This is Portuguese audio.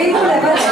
bem, mulher.